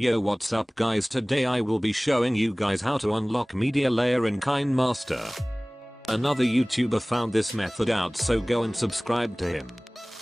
Yo what's up guys today I will be showing you guys how to unlock media layer in KineMaster. Another YouTuber found this method out so go and subscribe to him.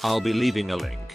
I'll be leaving a link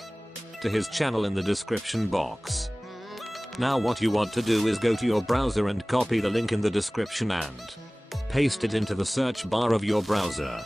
to his channel in the description box. Now what you want to do is go to your browser and copy the link in the description and paste it into the search bar of your browser.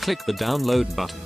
Click the download button.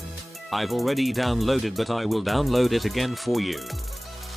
I've already downloaded but I will download it again for you.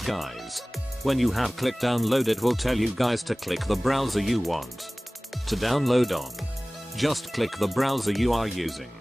Guys. When you have clicked download it will tell you guys to click the browser you want to download on. Just click the browser you are using.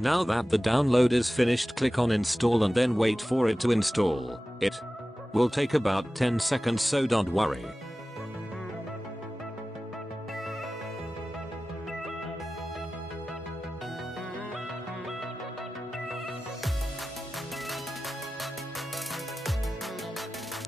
Now that the download is finished click on install and then wait for it to install. It will take about 10 seconds so don't worry.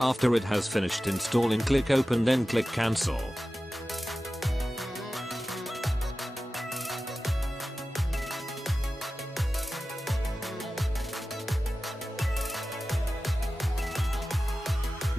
After it has finished installing click open then click cancel.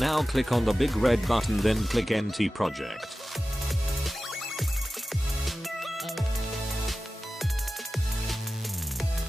Now click on the big red button then click empty project.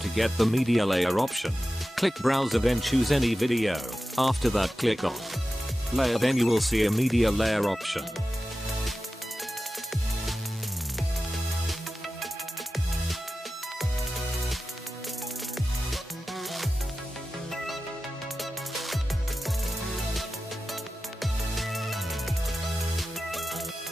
To get the media layer option, click browser then choose any video, after that click on layer then you will see a media layer option.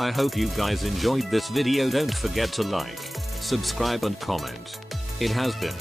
I hope you guys enjoyed this video don't forget to like, subscribe and comment. It has been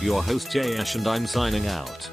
your host Jayesh and I'm signing out.